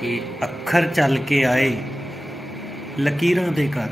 ਕਿ ਅੱਖਰ ਚੱਲ ਕੇ ਆਏ ਲਕੀਰਾਂ ਦੇ ਘਰ।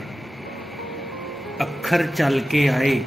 ਅੱਖਰ ਚੱਲ ਕੇ ਆਏ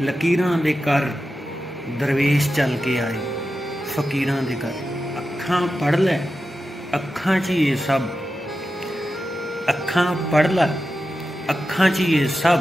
ਲਕੀਰਾਂ ਦੇ ਘਰ। ਦਰਵੇਸ਼ ਚੱਲ ਕੇ ਆਏ ਫਕੀਰਾਂ ਦੇ ਘਰ। ਅੱਖਾਂ ਪੜ ਲੈ, ਅੱਖਾਂ 'ਚ ਹੀ ਇਹ ਸਭ। ਅੱਖਾਂ ਪੜ ਲੈ, ਅੱਖਾਂ 'ਚ ਹੀ ਇਹ ਸਭ।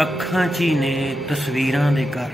ਅੱਖਾਂ 'ਚ ਹੀ ਨੇ ਤਸਵੀਰਾਂ ਦੇ ਘਰ।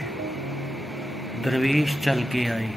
ਦਰਵੇਸ਼ ਚੱਲ ਕੇ ਆਏ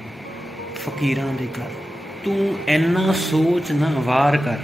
ਫਕੀਰਾਂ ਦੇ ਘਰ। ਤੂੰ ਇੰਨਾ ਸੋਚ ਨਾ ਵਾਰ ਕਰ।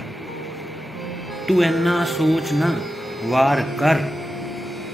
ਤੂੰ ਇੰਨਾ ਸੋਚ ਨਾ ਵਾਰ ਕਰ।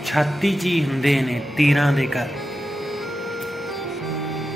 ਛਾਤੀ 'ਚ ਹੀ ਹੁੰਦੇ ਨੇ ਤੀਰਾਂ ਦੇ ਘਰ।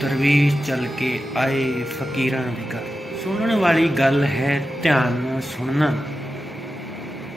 ਦਰਵੇਸ਼ ਚੱਲ ਕੇ ਆਏ ਫਕੀਰਾਂ ਦੇ ਘਰ। ਸੁਣਨ ਵਾਲੀ ਗੱਲ ਹੈ ਧਿਆਨ ਨਾਲ ਸੁਣਨਾ।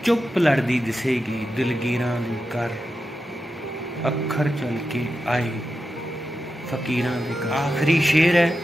ਚੁੱਪ ਲੜਦੀ ਦਿਸੇਗੀ ਦਿਲਗੀਰਾਂ ਦੇ ਘਰ। ਅੱਖਰ ਚੱਲ ਕੇ ਆਏ ਫਕੀਰਾਂ ਦੇ ਘਰ। ਆਖਰੀ ਸ਼ੇਰ ਹੈ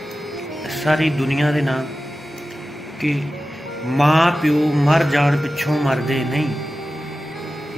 ਸਾਰੀ ਦੁਨੀਆ ਦੇ ਨਾਂ ਕਿ ਮਾਂ ਪਿਓ ਮਰ ਜਾਣ ਪਿੱਛੋਂ ਮਰਦੇ ਨਹੀਂ।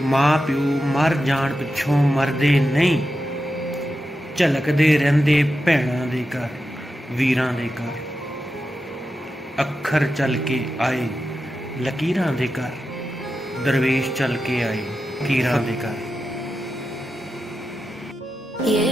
ਮਾਂ ਪਿਓ ਮਰ ਜਾਣ ਪਿੱਛੋਂ ਮਰਦੇ ਨਹੀਂ। ਝਲਕਦੇ ਰਹਿੰਦੇ ਭੈਣਾਂ ਦੇ ਘਰ, ਵੀਰਾਂ ਦੇ ਘਰ। ਅੱਖਰ ਚੱਲ ਕੇ ਆਏ ਲਕੀਰਾਂ ਦੇ ਘਰ, ਦਰਵੇਸ਼ ਚੱਲ ਕੇ ਆਏ ਕੀਰਾਂ ਦੇ ਘਰ। ਇਹ